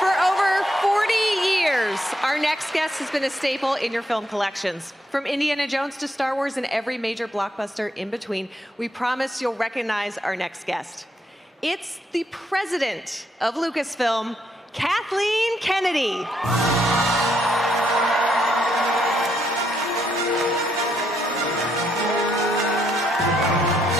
For over 40 years, our next guest has been a staple in your film collections. From Indiana Jones to Star Wars and every major blockbuster in between, we promise you'll recognize our next guest. It's the president of Lucasfilm, Kathleen Kennedy.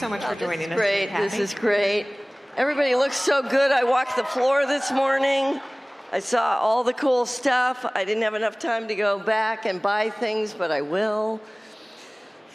So much for oh, joining This us. great. This is great. Everybody looks so good. I walked the floor this morning. I saw all the cool stuff. I didn't have enough time to go back and buy things, but I will.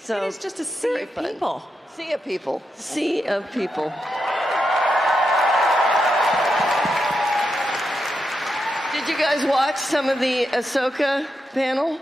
So It is just a sea of fun. people. Sea of people. Sea of people. Did you guys watch some of the Ahsoka panel?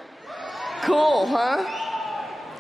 Cool, huh?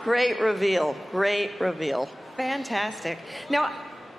Great reveal. Great reveal. Fantastic. Now,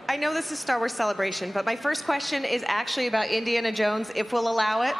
I know this is Star Wars Celebration, but my first question is actually about Indiana Jones, if we'll allow it.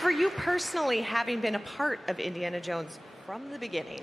For you personally, having been a part of Indiana Jones from the beginning,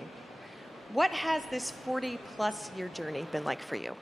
what has this 40 plus year journey been like for you?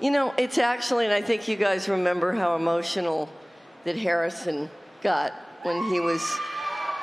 You know, it's actually, and I think you guys remember how emotional that Harrison got when he was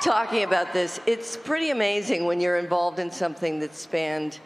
talking about this. It's pretty amazing when you're involved in something that spanned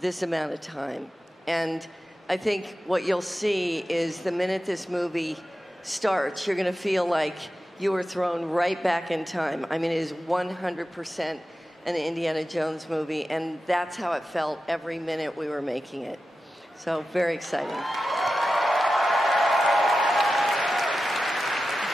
this amount of time. And I think what you'll see is the minute this movie starts, you're going to feel like you were thrown right back in time. I mean, it is 100% an Indiana Jones movie, and that's how it felt every minute we were making it. So, very exciting.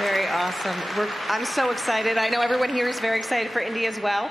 Very awesome. We're, I'm so excited. I know everyone here is very excited for Indy as well.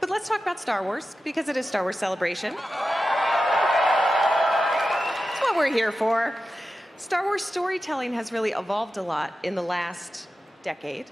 But let's talk about Star Wars because it is Star Wars Celebration. That's what we're here for. Star Wars storytelling has really evolved a lot in the last decade.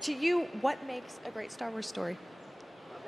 To you, what makes a great Star Wars story?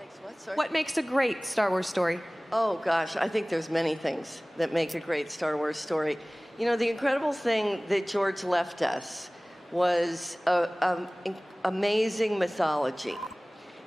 What makes what, sorry? What makes a great Star Wars story? Oh gosh, I think there's many things that make a great Star Wars story. You know, the incredible thing that George left us was a, a- an amazing mythology,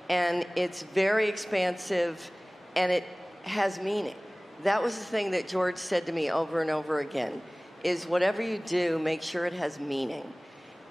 and it's very expansive, and it has meaning. That was the thing that George said to me over and over again: is whatever you do, make sure it has meaning.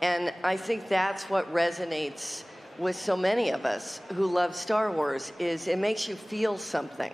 And I think that's what resonates with so many of us who love Star Wars is it makes you feel something.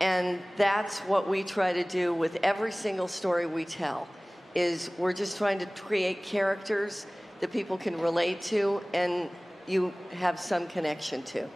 And that's what we try to do with every single story we tell is we're just trying to create characters that people can relate to and you have some connection to.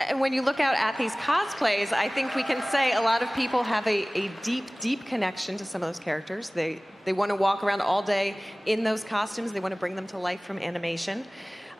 And when you look out at these cosplays, I think we can say a lot of people have a, a deep, deep connection to some of those characters. They, they want to walk around all day in those costumes, they want to bring them to life from animation.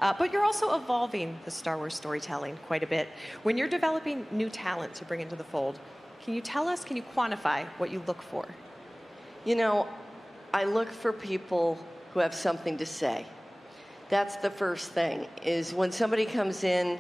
Uh, but you're also evolving the Star Wars storytelling quite a bit. When you're developing new talent to bring into the fold, can you tell us, can you quantify what you look for? You know, I look for people who have something to say. That's the first thing is when somebody comes in,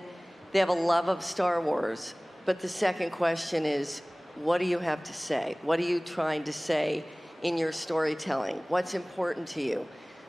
they have a love of Star Wars, but the second question is what do you have to say? What are you trying to say in your storytelling? What's important to you?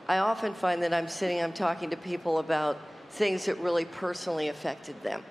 I often find that I'm sitting, I'm talking to people about things that really personally affected them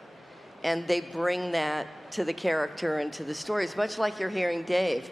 and they bring that to the character and to the stories, much like you're hearing Dave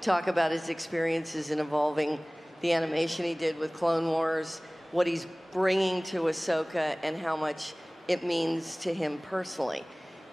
talk about his experiences in evolving the animation he did with Clone Wars, what he's bringing to Ahsoka, and how much it means to him personally.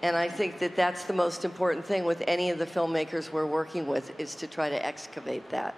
And I think that that's the most important thing with any of the filmmakers we're working with is to try to excavate that.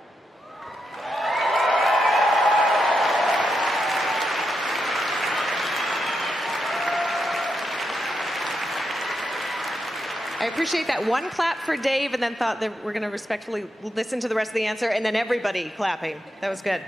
I appreciate that one clap for Dave and then thought that we're going to respectfully listen to the rest of the answer and then everybody clapping. That was good.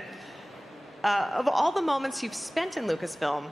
Uh, of all the moments you've spent in Lucasfilm,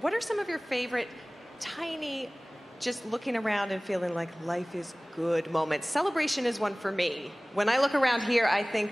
what are some of your favorite tiny, just looking around and feeling like life is good moments? Celebration is one for me. When I look around here, I think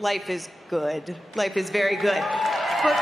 life is good. Life is very good. But,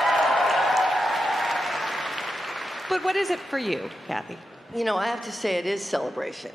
but what is it for you, Kathy? You know, I have to say it is celebration.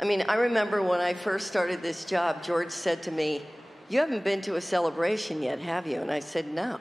I mean, I remember when I first started this job, George said to me, You haven't been to a celebration yet, have you? And I said, No.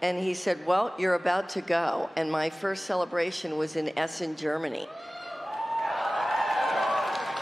And he said, Well, you're about to go. And my first celebration was in Essen, Germany.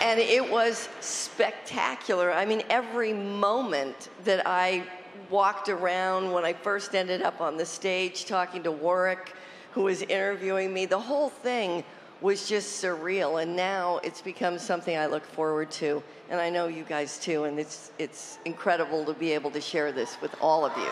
And it was spectacular. I mean, every moment that I walked around when I first ended up on the stage talking to Warwick, who was interviewing me, the whole thing was just surreal. And now it's become something I look forward to. And I know you guys too. And it's, it's incredible to be able to share this with all of you.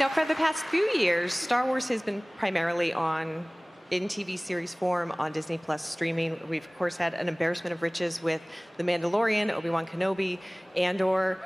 Now, for the past few years, Star Wars has been primarily on in TV series form on Disney Plus streaming. We've of course had an embarrassment of riches with The Mandalorian, Obi Wan Kenobi, Andor,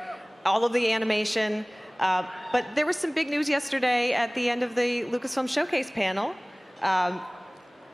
all of the animation. Uh, but there was some big news yesterday at the end of the Lucasfilm Showcase panel. Um,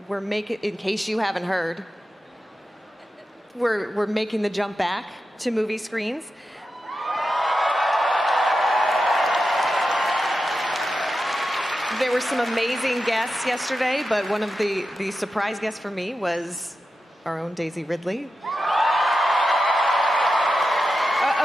we're making, in case you haven't heard, we're, we're making the jump back to movie screens. There were some amazing guests yesterday, but one of the, the surprise guests for me was our own Daisy Ridley.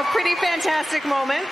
A, pretty fantastic moment.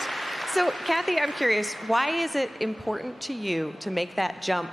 So, Kathy, I'm curious, why is it important to you to make that jump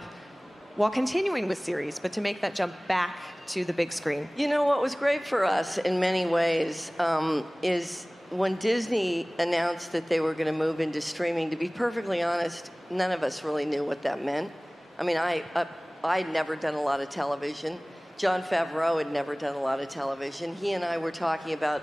while continuing with series, but to make that jump back to the big screen? You know, what was great for us in many ways um, is when Disney announced that they were going to move into streaming, to be perfectly honest, none of us really knew what that meant. I mean, I, I, I'd never done a lot of television. Jon Favreau had never done a lot of television. He and I were talking about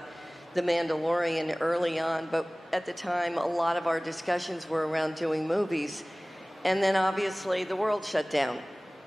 The Mandalorian early on, but at the time, a lot of our discussions were around doing movies. And then obviously, the world shut down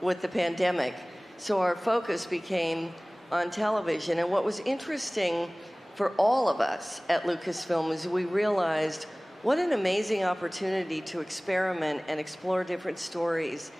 with the pandemic. So our focus became on television. And what was interesting for all of us at Lucasfilm is we realized what an amazing opportunity to experiment and explore different stories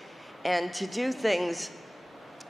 and to do things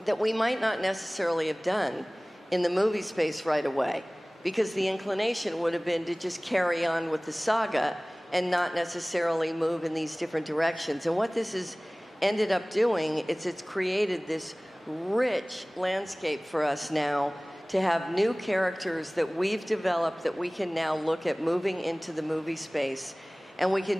that we might not necessarily have done in the movie space right away because the inclination would have been to just carry on with the saga and not necessarily move in these different directions. And what this has ended up doing is it's created this rich landscape for us now to have new characters that we've developed that we can now look at moving into the movie space. And we can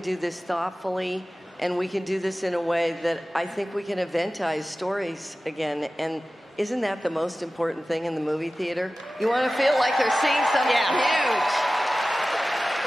do this thoughtfully, and we can do this in a way that I think we can eventize stories again. And isn't that the most important thing in the movie theater? You want to feel like they're seeing something yeah. huge.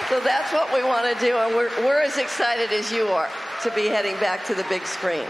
So that's what we want to do, and we're, we're as excited as you are to be heading back to the big screen.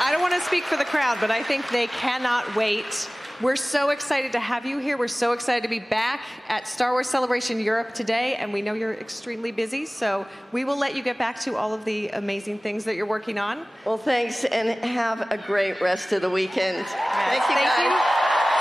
I don't want to speak for the crowd, but I think they cannot wait. We're so excited to have you here. We're so excited to be back at Star Wars Celebration Europe today, and we know you're extremely busy, so we will let you get back to all of the amazing things that you're working on. Well, thanks, and have a great rest of the weekend. Yes, thank you, thank you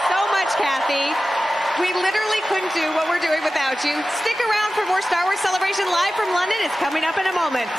so much, Kathy. We literally couldn't do what we're doing without you. Stick around for more Star Wars Celebration live from London. It's coming up in a moment.